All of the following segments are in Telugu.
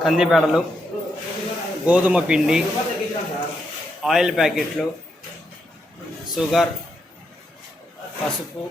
కందిపేడలు గోధుమ పిండి ఆయిల్ ప్యాకెట్లు షుగర్ పసుపు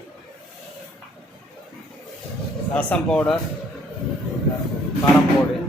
రసం పౌడర్ కారం పౌడర్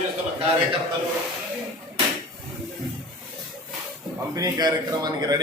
చేస్తున్న కార్యకర్తలు పంపిణీ కార్యక్రమానికి రెడీ